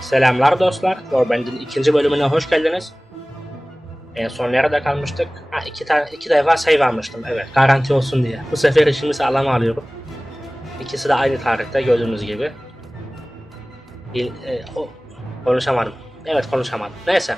Selamlar dostlar. Warband'in ikinci bölümüne hoş geldiniz. En son nerede kalmıştık? Ha, iki, tane, iki defa save almıştım. Evet, garanti olsun diye. Bu sefer işimi sağlam alıyorum. İkisi de aynı tarihte gördüğünüz gibi. Bil, e, o, konuşamadım. Evet konuşamadım. Neyse.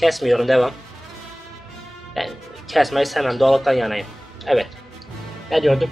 Kesmiyorum devam. Ben kesmeyi sevmem. Doğruluktan yanayım. Evet. Ne diyorduk?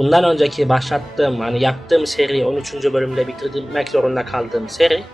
Bundan önceki başlattığım hani yaptığım seri 13. bölümde bitirmek zorunda kaldığım seri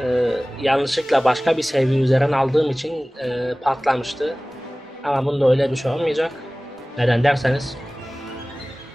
e, yanlışlıkla başka bir seviye üzerine aldığım için e, patlamıştı. Ama bunda öyle bir şey olmayacak. Neden derseniz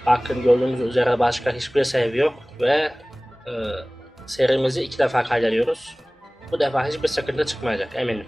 bakın gördüğünüz üzere başka hiçbir seviye yok ve e, serimizi iki defa kaydediyoruz. Bu defa hiçbir sıkıntı çıkmayacak eminim.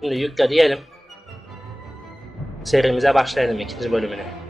Şimdi yükle diyelim. Serimize başlayalım ikinci bölümüne.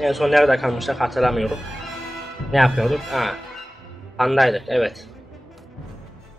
En son nerede kalmıştık hatırlamıyorum. Ne yapıyorduk? Ha. Handaydık evet.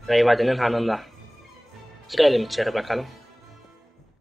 Reyvadi'nin hanında. Girelim içeri bakalım.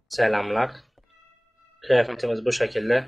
Selamlar. Kıyafetimiz bu şekilde.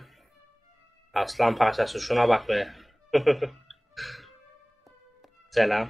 Aslan parçası şuna bak be. Selam.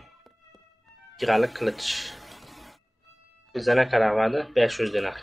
Kiralık kılıç. Bize ne kadar vardı? 500 dinar.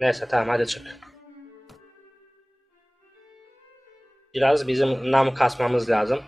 Neyse tamam hadi çık. Biraz bizim nam kasmamız lazım.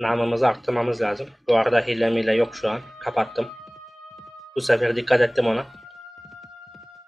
Namımızı arttırmamız lazım. Bu arada hile mile yok şu an. Kapattım. Bu sefer dikkat ettim ona.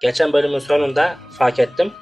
Geçen bölümün sonunda fark ettim.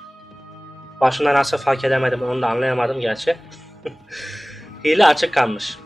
Başında nasıl fark edemedim onu da anlayamadım gerçi. hile açık kalmış.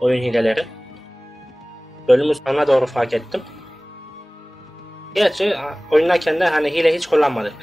Oyun hileleri. Bölümün sonuna doğru fark ettim. Gerçi oynarken de hani hile hiç kullanmadık.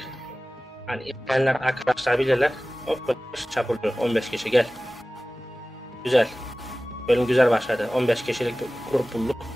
Hani izleyenler arkadaşlar bilirler. Hop çapulcu 15 kişi gel. Güzel. Bölüm güzel başladı. 15 kişilik bir grup bulduk.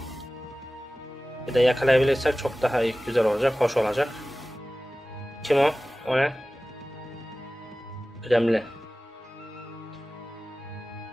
Bir de yakalayabilirsek çok daha iyi, güzel olacak, hoş olacak. Kim o? O ne? Kremli.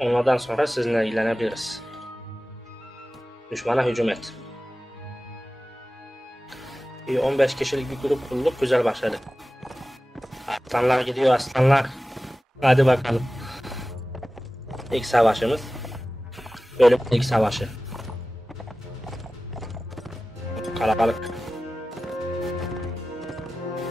Onlardan sonra sizinle ilgilenebiliriz. Düşmana hücum et. Bir 15 kişilik bir grup bulduk, güzel başladı. Aslanlar gidiyor aslanlar. Hadi bakalım. İlk savaşımız. Bölüm ilk savaşı. Kalabalık.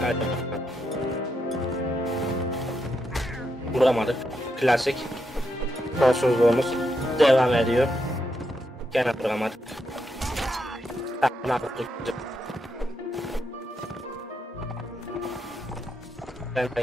Hadi bakalım. Vuramadık. Klasik. Kolsuzluğumuz devam ediyor. Gene vuramadık. Tamam, de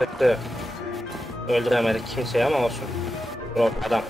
yaptı. Öldüremedik kimseyi ama olsun. Bro adam.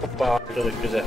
Hoppa öldürdük güzel.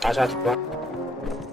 Taş at lan.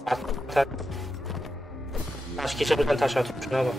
At, at. Kaç kişi birden taş atıyor şuna bak.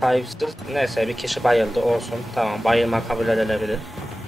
Sahipsiz. Neyse bir kişi bayıldı olsun. Tamam bayılma kabul edilebilir.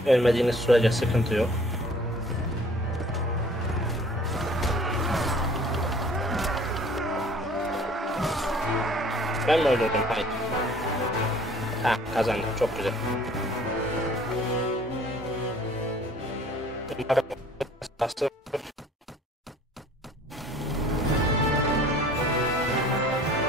Ölmediğiniz sürece sıkıntı yok. Ben mi öldürdüm? Hayır. Ha kazandım. Çok güzel. Umarım bastı.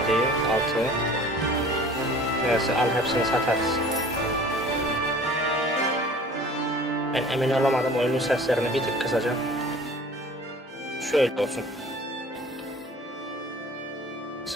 Değil, altı. Neyse al hepsini satarız. Ben emin olamadım oyunun seslerini bir tık kısacağım. Şöyle olsun.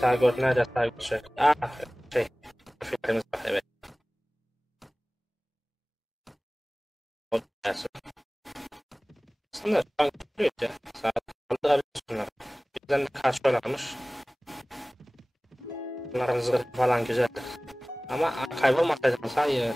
Sargot nerede Sargot şey? Ah şey. Filmimiz var evet. O dersi. Aslında şu an görüyoruz ya. Saat kaldırabiliyorsunlar. Bizden de karşılarmış. Bunların zırhı falan güzeldir. Ama kaybolmasaydınız hayır.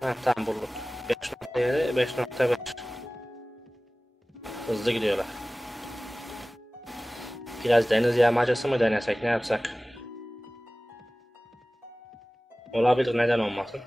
Ha tamam bulduk. 5.7 5.5 Hızlı gidiyorlar. Biraz deniz yağmacısı mı denesek ne yapsak? Olabilir neden olmasın?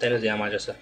Deniz yağmacısı.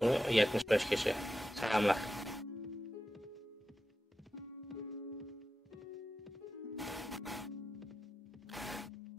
Bunu 75 kişi. Selamlar.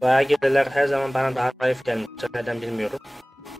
Bayağı geceler her zaman bana daha zayıf gelmiş. Neden bilmiyorum.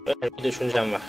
Öyle bir düşüncem var.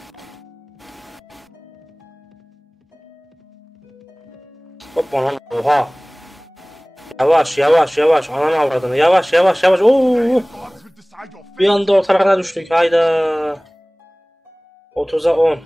Hop ona oha. Yavaş yavaş yavaş. Ananı avradını. Yavaş yavaş yavaş. Oo. Bir anda ortalarına düştük. Hayda. 30'a 10.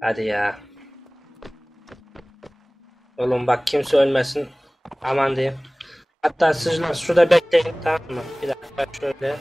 Hadi ya. Oğlum bak kimse ölmesin. Aman diyeyim. Hatta sizler şurada bekleyin tamam mı? Bir dakika şöyle.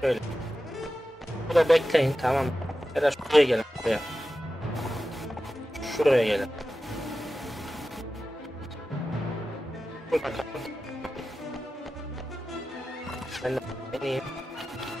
Şöyle. Şurada bekleyin tamam? Ya da şuraya gelin. Şuraya. Şuraya gelin. Ben de ineyim.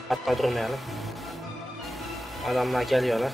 Hatta durmayalım. Adamlar geliyorlar.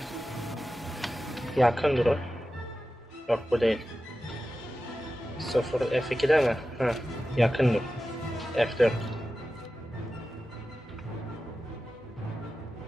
Yakın durun. Yok bu değil. 0 F2'de mi? Hı. Yakın dur. F4.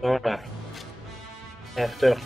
Sonra. F4.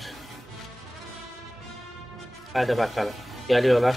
Hadi bakalım. Geliyorlar.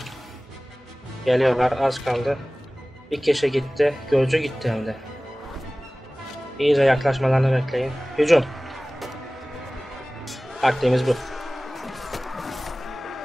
Geliyorlar. Az kaldı. Bir kişi gitti. Gözcü gitti hem de. İyice yaklaşmalarını bekleyin. Hücum. Taktiğimiz bu.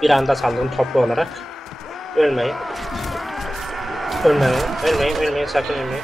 Bir anda saldırın toplu olarak. Ölmeyin. Ölmeyin, ölmeyin, ölmeyin, sakın ölmeyin.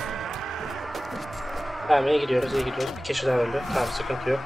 Tamam iyi gidiyoruz, iyi gidiyoruz. Bir kişi daha öldü. Tamam sıkıntı yok.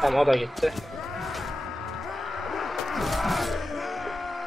Tamam o da gitti.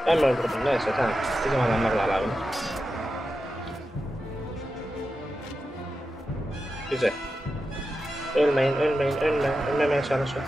Ben mi öldürdüm? Neyse tamam. Bizim adamlarla alalım. Güzel. Ölmeyin, ölmeyin, ölme, ölmemeye çalışın.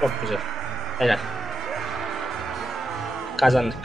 Çok güzel. Helal. Kazandık.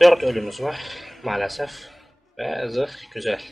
Dört ölümümüz var maalesef. Ve zırh güzel.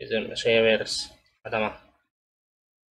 Bizim şeye veririz. Adama.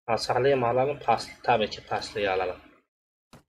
Hasarlıyı mı alalım? Pas, tabii ki paslıyı alalım.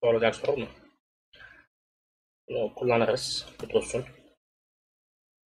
Soracak soru mu? Bunu kullanırız. Bu dursun.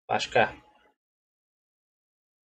Başka.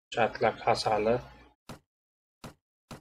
Çatlak hasarlı.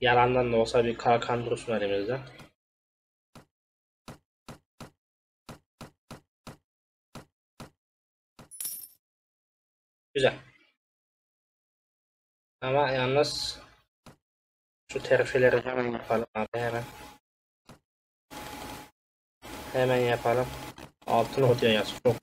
Yalandan da olsa bir kalkan dursun elimizde. Güzel. Ama yalnız şu terfileri hemen yapalım abi hemen. Hemen yapalım. Altın odaya yaz. Çok.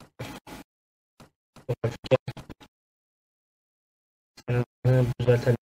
Bunu Düzeltelim.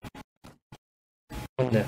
Şimdi.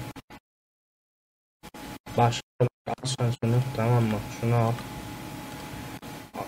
Başlayalım. Al sen şunu. Tamam mı? Şunu al.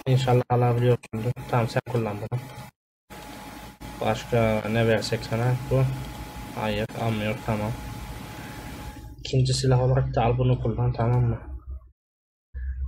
İnşallah alabiliyorsundur. Tamam sen kullan bunu. Başka ne versek sana? Bu. Hayır almıyor tamam. İkinci silah olarak da al bunu kullan tamam mı?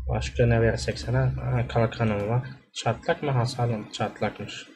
Başka ne versek sana? Ha, kalkanım var. Çatlak mı hasarlı mı? Çatlakmış.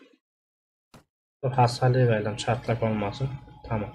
Bu hasarlıyı verelim çatlak olmasın. Tamam.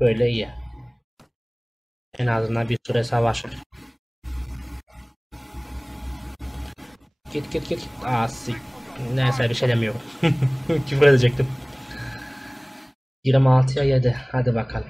Böyle iyi. En azından bir süre savaşır. Git git git. Aa sik. Neyse bir şey demiyorum. Küfür edecektim. 26'ya 7. Hadi bakalım.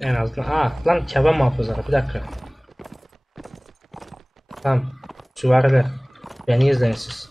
En azından. Aa lan kebap muhafızları. Bir dakika. Tamam. Süvariler. Beni izleyin siz.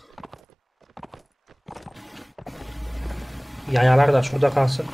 Yayalar da şurada kalsın.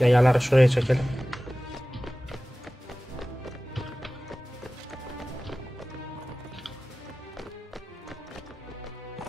Yayaları şuraya çekelim.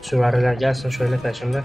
Süvariler gelsin şöyle peşimden.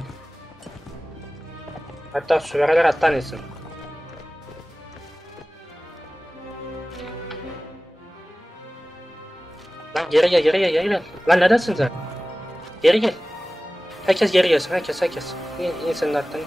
Hatta süvariler attan insin. Geri gel geri gel geri gel. Lan neredesin sen? Geri gel. Herkes geri gelsin herkes herkes. İn, insin attan.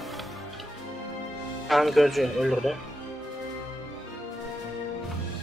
Kaan gözcü öldürdü.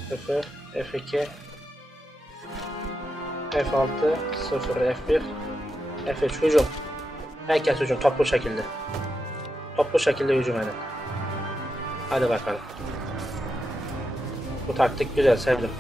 F F2 F6 0 F1 F3 hücum. Herkes hücum toplu şekilde. Toplu şekilde hücum edin. Hadi bakalım. Bu taktik güzel sevdim.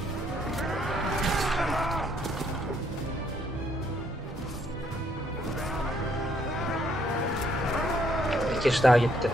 Kişi daha gitti.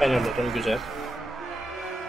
Ben öldürdüm güzel.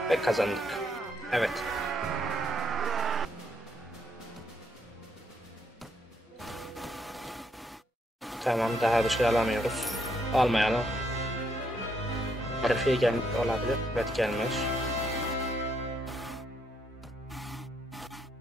Ve kazandık. Evet. Tamam daha bir şey alamıyoruz. Almayalım. Tarifiye gelmiş olabilir. Evet gelmiş.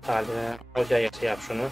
Hadi hoca yası yap şunu.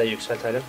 De yükseltelim.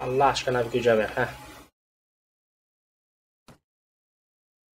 Allah aşkına bir güce ver. Heh.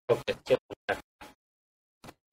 Çok etkili olacak.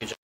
Güzel.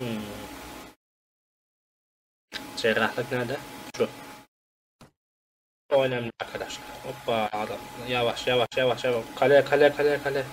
Hmm. Cerrahlık nerede? Şu. O önemli arkadaşlar. Hoppa adam. Yavaş yavaş yavaş yavaş. Kale kale kale kale.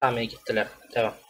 Tamam iyi gittiler. Devam.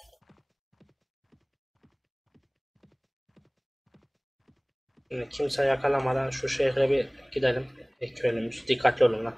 Şimdi kimse yakalamadan şu şehre bir gidelim. İlk. Dikkatli olun lan.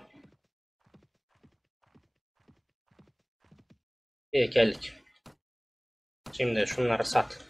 İyi geldik. Şimdi şunları sat.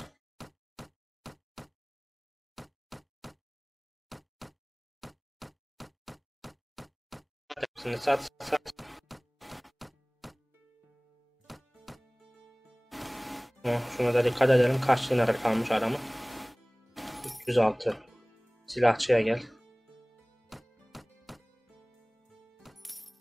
Hepsini sat sat sat. Şuna da dikkat edelim. Kaç dinar kalmış adamı. 306. Silahçıya gel.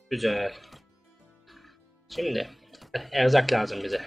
Güzel. Şimdi erzak lazım bize.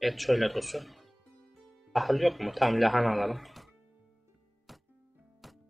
Et şöyle dursun. Tahıl yok mu? Tamam lahana alalım.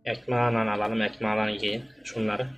Ekmeğinden alalım. Ekmeğinden yiyin. Şunları.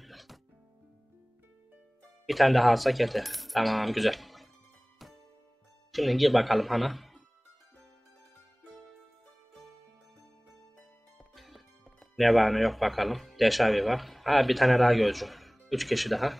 Bir tane daha alsak yeter. Tamam güzel. Şimdi gir bakalım hana. Ne var ne yok bakalım. Deşavi var. Ha bir tane daha gözcü. Üç kişi daha.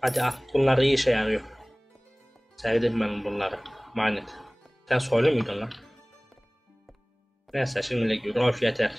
Hadi al. Bunlar iyi işe yarıyor. Sevdim ben bunları. Manet. Sen soylu muydun lan? Neyse şimdilik Rolf yeter.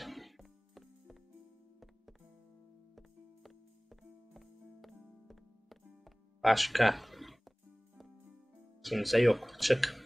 Başka. Kimse yok. Çık.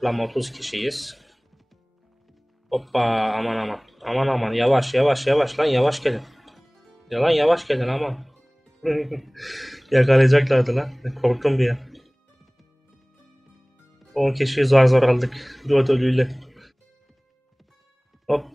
Toplam 30 kişiyiz. Hoppa aman aman. Aman aman yavaş yavaş yavaş lan yavaş gelin. Ya lan yavaş gelin aman. Yakalayacaklardı lan. Korktum bir an. 10 kişiyi zor zor aldık. 4 ölüyle. Hop.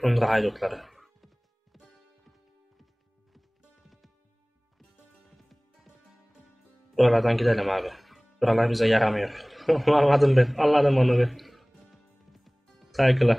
Tundra haydutları. Buralardan gidelim abi. Buralar bize yaramıyor. anladım ben. Anladım onu ben. Saygılar.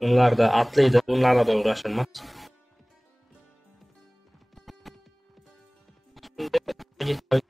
Bunlar da atlıydı. Bunlarla da uğraşılmaz. Şimdi gitmek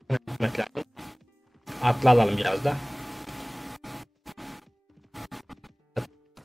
alalım biraz da.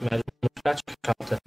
Mecbur kaç kaldı?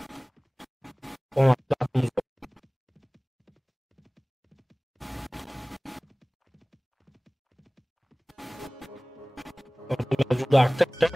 Mevcudu arttıkça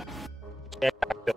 şey yapıyor.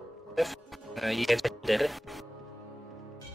E, yiyecekleri.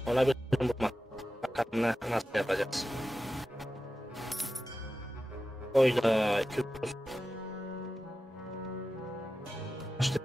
Ona bir çözüm bulmak. Bakalım nasıl yapacağız. Oyda 230 Kaçtı?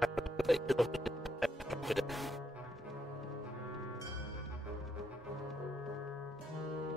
230 çok güzel.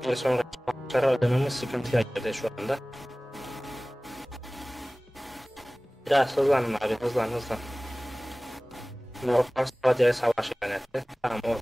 Ve sonraki maçlara ödememiz sıkıntıya Biraz hızlanın abi hızlan hızlan. Normal sadece savaş yönetti. Tamam o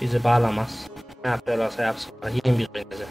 bizi bağlamaz. Ne yapıyorlarsa yapsınlar. Yiyin birbirinizi.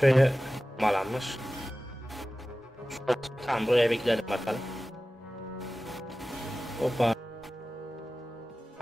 Köye malanmış. Tamam buraya bir gidelim bakalım. Hoppa.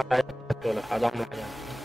Hayır, adamlar ya.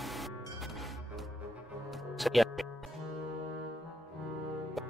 Gelmiyor.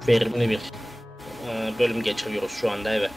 Verimli bir e, bölüm geçiriyoruz şu anda evet.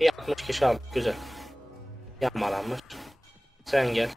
Bir 60 kişi aldık güzel. Yanmalanmış. Sen gel.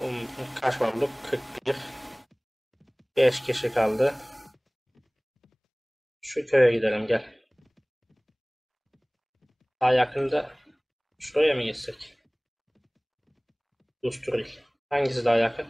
Um, kaç var bu? 41. 5 kişi kaldı. Şu köye gidelim gel. Daha yakında Şuraya mı geçsek? Lusturil. Hangisi daha yakın?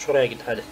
Şuraya git hadi.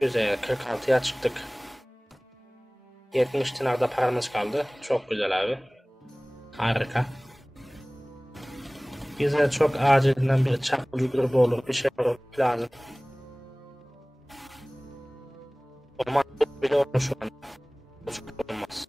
Güzel 46'ya çıktık. 70 dinarda paramız kaldı. Çok güzel abi. Harika. Bize çok acilinden bir çarpıcı grubu olur. Bir şey olur şey lazım. Orman bile olmuş şu an. Bozkır olmaz.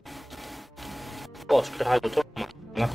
Bozkır haydut olmaz.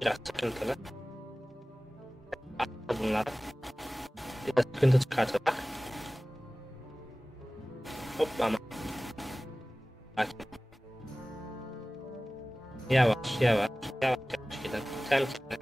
Biraz sıkıntılı. Bunlar biraz sıkıntı çıkartacak. Hoplama. Sakin. Yavaş yavaş yavaş yavaş gidelim. Temkinli.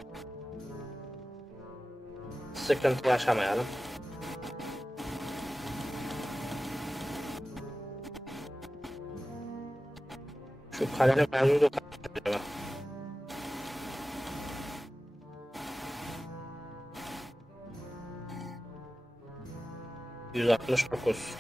Sıkıntı yaşamayalım. Mevzudu kaç acaba? Yüz altmış dokuz.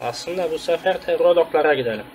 Aslında bu sefer de Rodok'lara gidelim.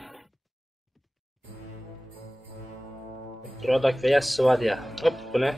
Rodok veya Svadia. Hop bu ne?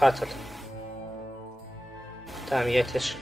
Katıl. Tamam yeter.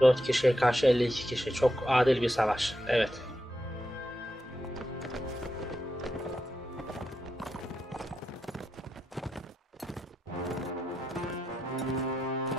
4 kişiye karşı 52 kişi. Çok adil bir savaş. Evet.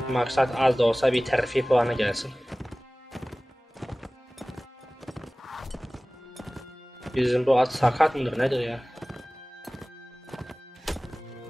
Maksat az da olsa bir terfi puanı gelsin. Bizim bu at sakat mıdır nedir ya?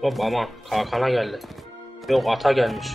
Hop aman kalkana geldi. Yok ata gelmiş.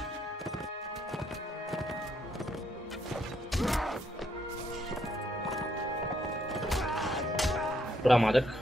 Vuramadık.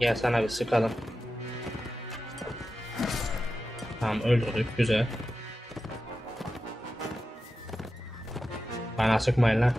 Gel sana bir sıkalım. Tamam öldürdük güzel. Bana sıkmayın lan.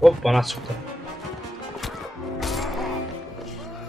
Hop bana sıktı.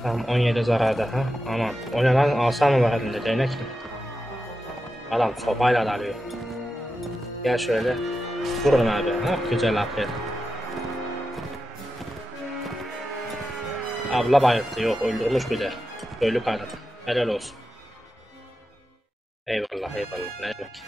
Tamam 17 zarar daha. Aman o ne lan asa mı var elinde değnek mi? Adam sopayla dalıyor. Gel şöyle. Vurun abi. Ha, güzel aferin. Abla bayılttı. Yok öldürmüş bir de. Köylü kadın. Helal olsun. Eyvallah eyvallah. Ne demek.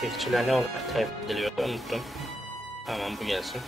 Çiftçiler ne olarak tebrik ediliyor unuttum. Tamam bu gelsin.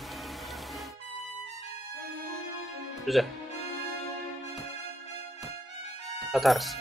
Güzel. Atarız.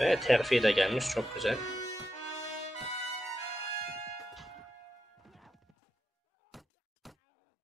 Ve terfi de gelmiş çok güzel.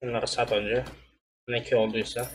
Bunları sat önce. Ne ki olduysa.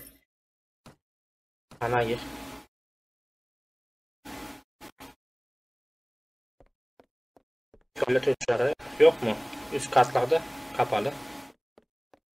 Ana gir. Köle tüccarı yok mu? Üst katlarda kapalı.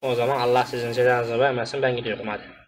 O zaman Allah sizin cezanızı vermesin ben gidiyorum hadi.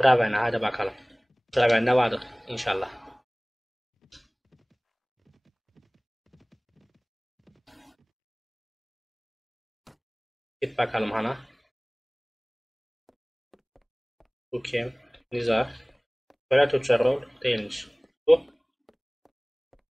Graven'e hadi bakalım. Graven'de vardır inşallah. Git bakalım Hana. Bu kim? Nizar. Köle tüccarı ol değilmiş. Bu.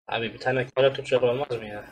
Abi bir tane köle tüccarı olmaz mı ya?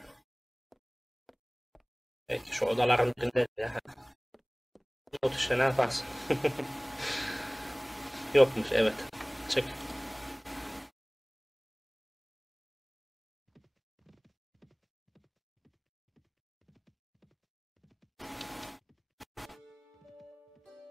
Peki şu odaların birinde ya. Not işte ne yaparsın? Yokmuş evet. Çık.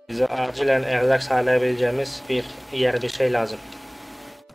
Bize acilen erzak sağlayabileceğimiz bir yer bir şey lazım.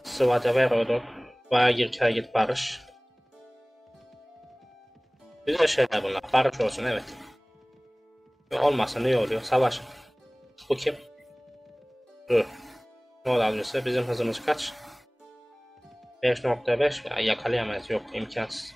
Sıvada ver oğlum. Baya gir çay git barış. Güzel şeyler bunlar. Barış olsun evet. Olmazsa ne oluyor? Savaş. Bu kim? Dur. Ne olabilirse bizim hızımız kaç? 5.5 ya yakalayamayız yok imkansız.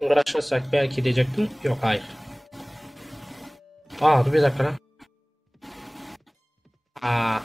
Uğraşırsak belki diyecektim. Yok hayır. Aa dur bir dakika lan. Aa.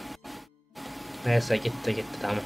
Neyse gitti gitti tamam.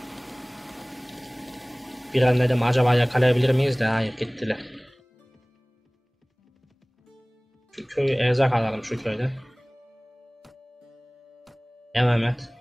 Bir an dedim acaba yakalayabilir miyiz de hayır gittiler. Şu köyü erzak alalım şu köyde. Devam et.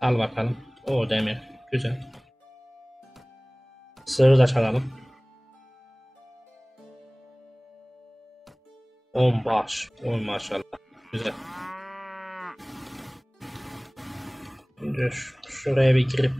Al bakalım. O demir. Güzel. Sığırı da çalalım. 10 baş. 10 maşallah. Güzel. Şimdi şu- şuraya bir girip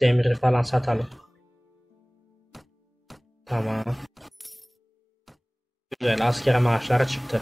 demiri falan satalım. Tamam. Güzel asker maaşları çıktı.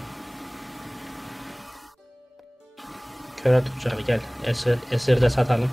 Köle tüccarı gel. Esir, esir de satalım.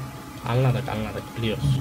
Anladık anladık biliyoruz.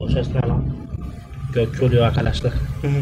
O ses ne lan? Gök oluyor arkadaşlar.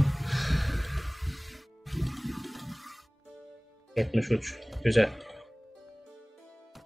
73. Güzel.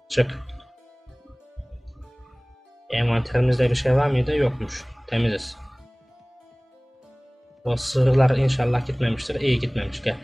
Çık. Envanterimizde bir şey var mıydı? Yokmuş. Temiziz. O sığırlar inşallah gitmemiştir. İyi gitmemiş gel.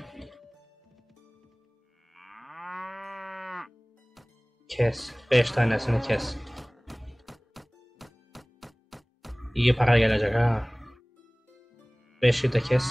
Kes. 5 tanesini kes. İyi para gelecek ha. 5'i de kes.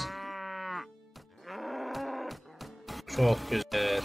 Çok güzel.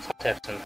Sat hepsini.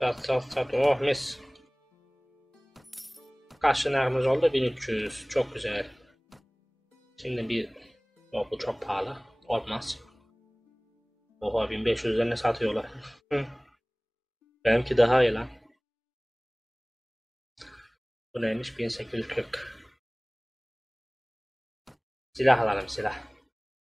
Sat sat sat. Oh mis. Kaç liramız oldu? 1300. Çok güzel. Şimdi bir... Oh, bu çok pahalı. Olmaz. Oha 1500 üzerine satıyorlar. Benimki daha iyi lan. Bu neymiş? 1840. Silah alalım silah.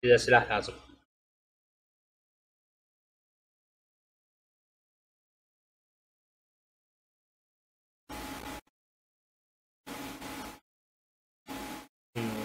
Bize silah lazım.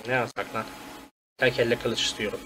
Ne alsak lan? Tek kılıç istiyorum.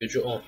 Gücü 10.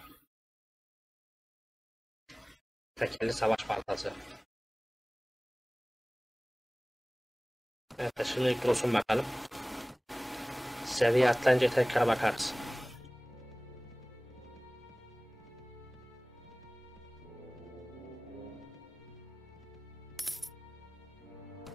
Tek elle savaş baltası. Evet şimdi dursun bakalım. Seviye atlayınca tekrar bakarız.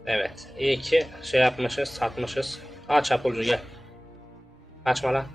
Evet. iyi ki şey yapmışız, satmışız. Aa çapulcu gel. Kaçma lan.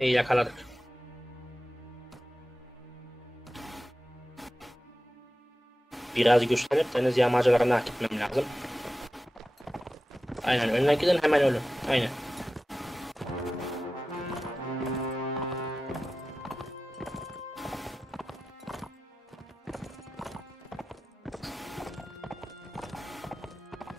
İyi yakaladık. Biraz güçlenip deniz yağmacılarına gitmem lazım. Aynen önüne gidin hemen ölün. Aynen.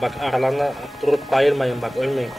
Oğlum bak aralarına durup bayılmayın bak ölmeyin.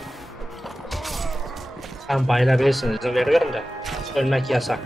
Sen bayılabilirsiniz izin veriyorum da. Ölmek yasak.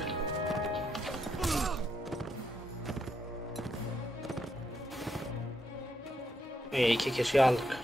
İyi iki kişi aldık.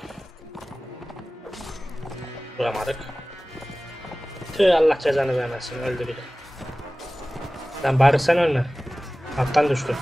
Vuramadık. Tüh Allah cezanı vermesin öldü biri. Lan bari sen ölme. Alttan düştü.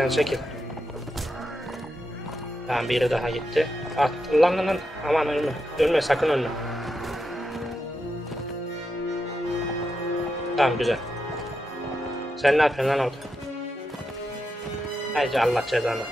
Sen çekil. Tamam biri daha gitti. At lan lan. Aman ölme. Ölme sakın ölme. Tamam güzel. Sen ne yapıyorsun lan orada? Haydi Allah cezanı.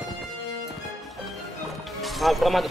Ha vuramadım.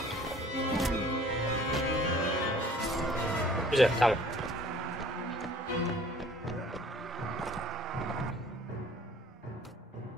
Güzel tamam.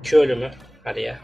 İki ölümü. Hadi ya.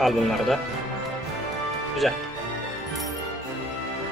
Al bunları da. Güzel.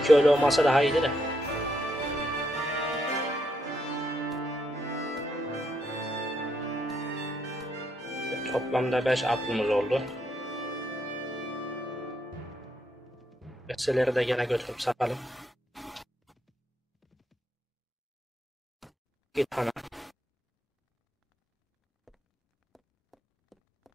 İki ölü olmasa daha iyiydi de. Toplamda 5 atlımız oldu. Meseleleri de gene götürüp satalım. Git ana.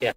Gel.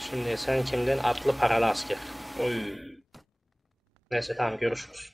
Şimdi sen kimden? Atlı paralı asker. Oy. Neyse tamam görüşürüz.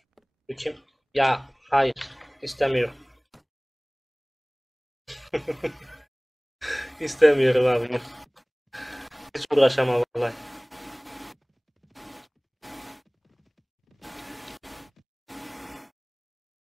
Bu kim? Ya hayır. İstemiyorum. İstemiyorum abi. Hiç uğraşamam vallahi.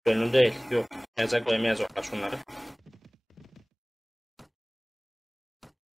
Gönlüm değil. Yok. Erzak koymaya zorla şunları.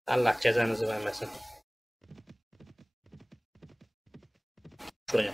Allah cezanızı vermesin. Şuraya.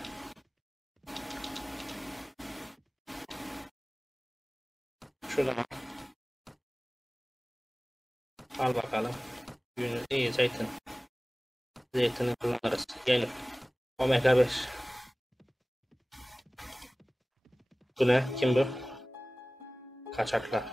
Şuradan al. Al bakalım. Yünü iyi zeytin. Zeytini kullanırız. Gelin. Omega 5. Bu ne? Kim bu? Kaçaklar.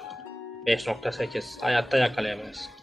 5.8. Hayatta yakalayamayız.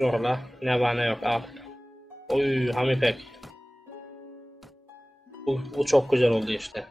Zorla. Ne var ne yok al. Oy Hamipek. Bu, bu çok güzel oldu işte.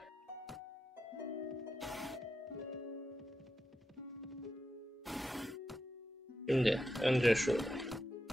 Şimdi önce şu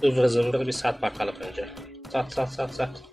ıvır zıvır bir sat bakalım önce. Sat sat sat sat.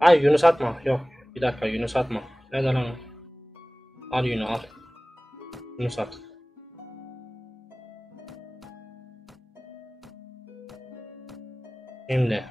Ay Yunus atma. Yok. Bir dakika Yunus atma. Nerede lan? Al Yunus al. Yunus at. Şimdi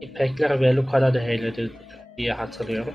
İpekler ve Luka'da da heyledi diye hatırlıyorum.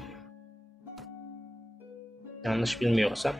Yanlış bilmiyorsam.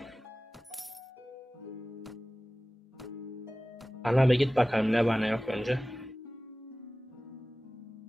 Ana bir git bakalım ne ne yok önce.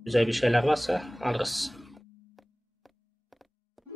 Güzel bir şeyler varsa alırız.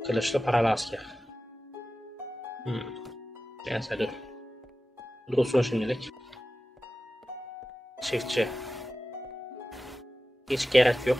Kılıçlı paralı asker. Hmm. Neyse dur. Dursun şimdilik. Çiftçi. Hiç gerek yok.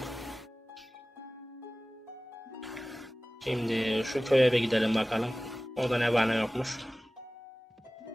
Şimdi şu köye bir gidelim bakalım. Orada ne var ne yokmuş.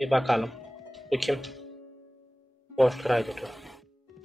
Bir bakalım. Bu kim? Boş kraydotu.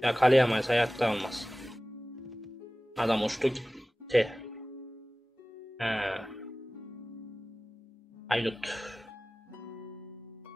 Yakalayamayız hayatta olmaz. Adam uçtu gitti. Ha. Haydut.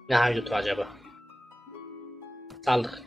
Ne haydutu acaba? Saldık.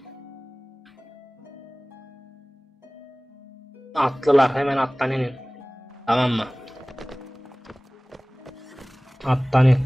Atlılar hemen attan inin. Tamam mı? Attan in.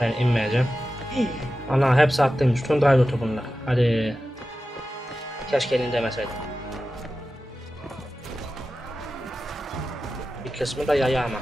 Ben inmeyeceğim. Ana hepsi attıymış. Tundra yotu bunlar. Hadi. Keşke elin demeseydim. Bir kısmı da yaya ama.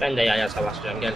Ben de yaya savaşacağım gel.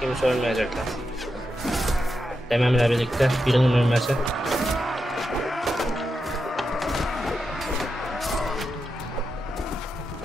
Kimse ölmeyecekler. Dememle birlikte birinin ölmesi.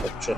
Okçu.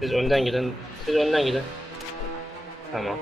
Siz önden gidin. Siz önden gidin. Tamam.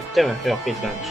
Bitti mi? Yok bitmemiş.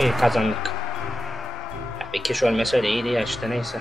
İyi kazandık. Ya kişi ölmese iyiydi ya işte neyse.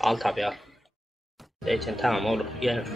Al tabi al. Zeytin tamam olur gelir.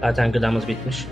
Zaten gıdamız bitmiş.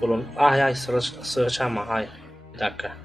Bulun. Ay ay sığır, sığırçama hayır. Bir dakika.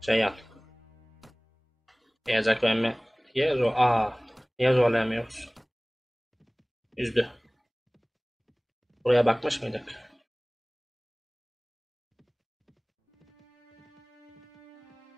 Şey al. Yazak verme. Niye zor? Aa. Niye zorlayamıyoruz? Üzdü. Buraya bakmış mıydık?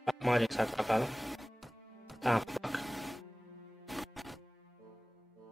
Bakmayacaksak bakalım. Tamam bak.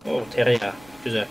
O tereyağı. Güzel.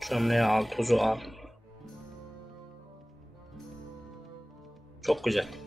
Çömleği al, tuzu al. Çok güzel.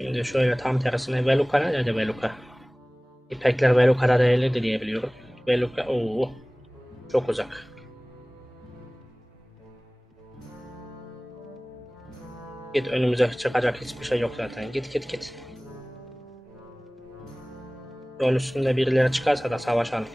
Şimdi şöyle tam tersine Veluka nerede Veluka? İpekler Veluka'da değildi diye biliyorum. Veluka ooo çok uzak. Git önümüze çıkacak hiçbir şey yok zaten. Git git git. Yol üstünde birileri çıkarsa da savaşalım.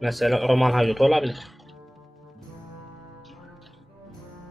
Mesela orman haydutu olabilir.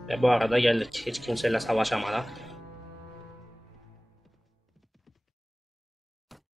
Ve bu arada geldik hiç kimseyle savaşamadan.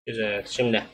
Güzel. Şimdi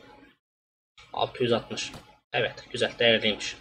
660. Evet, güzel, değerliymiş.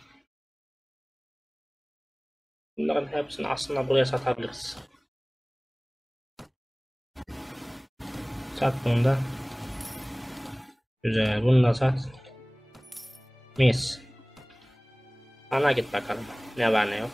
Bunların hepsini aslında buraya satabiliriz. Sat bunu da. Güzel. Bunu da sat. Mis. Ana git bakalım. Ne var ne yok.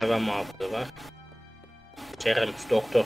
Hayvan muhafızı var. Cerrahimiz doktor.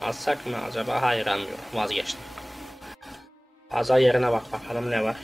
Alsak mı acaba? Hayır almıyorum. Vazgeçtim. Pazar yerine bak bakalım ne var.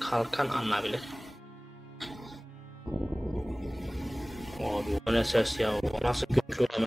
Kalkan alınabilir. Abi o ne ses ya? O nasıl güçlü olma?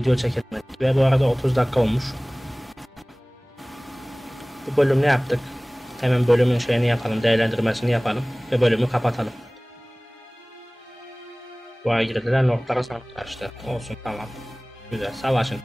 Video çekemedik. Ve bu arada 30 dakika olmuş. Bu bölüm ne yaptık? Hemen bölümün şeyini yapalım, değerlendirmesini yapalım ve bölümü kapatalım. Bu ay girdiler notlara savaştı. Olsun tamam. Güzel savaşın.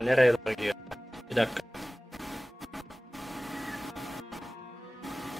Nereye doğru gidiyor? Bir dakika.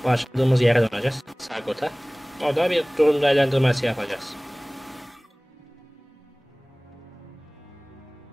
Başladığımız yere döneceğiz. Sargot'a. Orada bir durum değerlendirmesi yapacağız.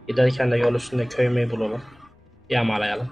Giderken de yol üstünde köymeyi bulalım. Yağmalayalım.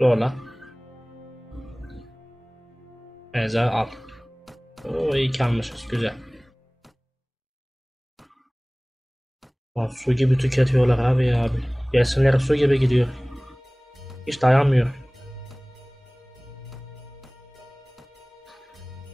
Zorla. Mezar al. Oo iyi ki. Güzel. Lan su gibi tüketiyorlar abi abi. Besinleri su gibi gidiyor. Hiç dayanmıyor.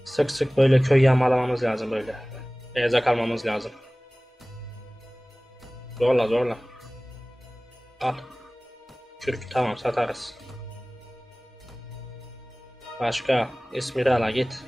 Sık sık böyle köy yağmalamamız lazım böyle. Beyza kalmamız lazım. Zorla zorla. Al. Kürk tamam satarız. Başka İsmiral'a git.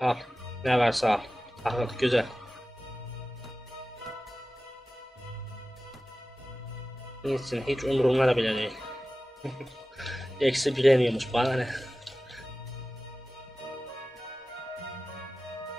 Al. Ne varsa al. Al güzel. İyisin hiç umurumda da bile değil. Eksi bir yemiyormuş bana ne.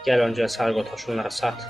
Gel önce Sargot'a şunları sat.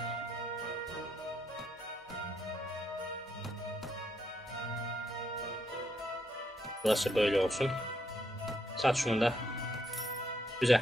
Burası böyle olsun. Sat şunu da. Güzel.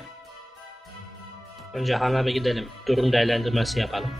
Önce Han'a bir gidelim. Durum değerlendirmesi yapalım.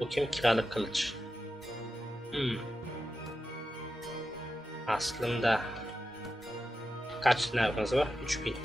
Bu kim? Kiralık kılıç. Hmm. Aslında kaç nervimiz var? 3000.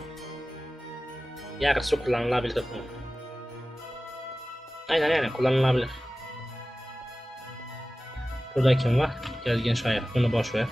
Yarısı kullanılabilir bunun. Aynen aynen kullanılabilir. Burada kim var? Gezgin şair. Bunu boş ver.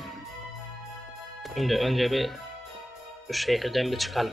Şimdi önce bir bu şehirden bir çıkalım.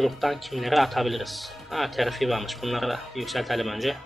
Gruptan kimleri atabiliriz? Ha terfi varmış. Bunları da yükseltelim önce.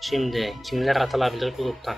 Şimdi kimler atılabilir gruptan?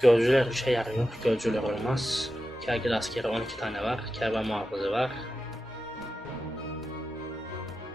Gözcüler işe yarıyor. Gözcüler olmaz. Kergil askeri 12 tane var. Kervan muhafızı var.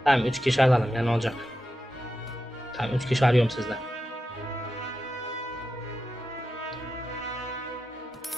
Tamam 3 kişi alalım ya ne olacak? Tamam 3 kişi arıyorum sizden.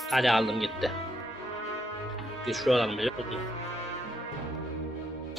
Hadi aldım gitti. Biliyor musun?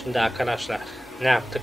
Şimdi arkadaşlar ne yaptık?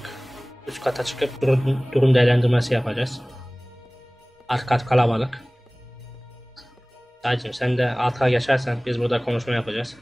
Üst kata çıkıp durum, durum değerlendirmesi yapacağız. Alt kat kalabalık. Dayıcım sen de alta geçersen biz burada konuşma yapacağız.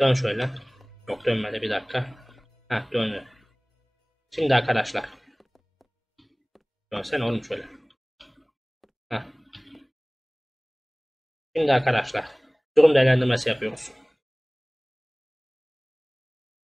Dön şöyle. Yok dönmedi bir dakika. Heh döndü. Şimdi arkadaşlar. Dönsene oğlum şöyle. Heh. Şimdi arkadaşlar. Durum değerlendirmesi yapıyoruz.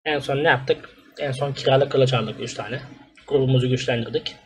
En son ne yaptık? En son kiralık kılıç aldık 3 tane. Grubumuzu güçlendirdik.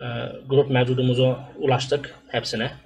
Ee, grup mevcudumuza ulaştık hepsine.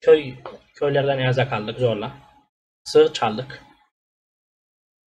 Köy köylerden erzak aldık zorla. Sığır çaldık.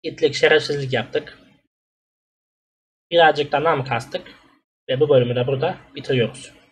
İtlik şerefsizlik yaptık. Birazcık da nam kastık. Ve bu bölümü de burada bitiriyoruz.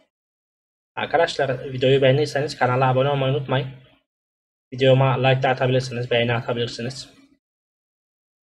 Arkadaşlar videoyu beğendiyseniz kanala abone olmayı unutmayın. Videoma like de atabilirsiniz, beğeni atabilirsiniz.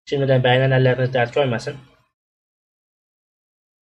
Şimdiden beğenen elleriniz dert görmesin.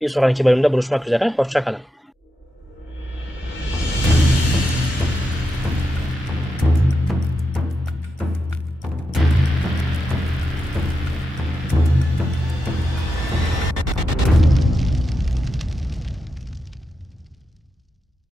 Bir sonraki bölümde buluşmak üzere. Hoşçakalın.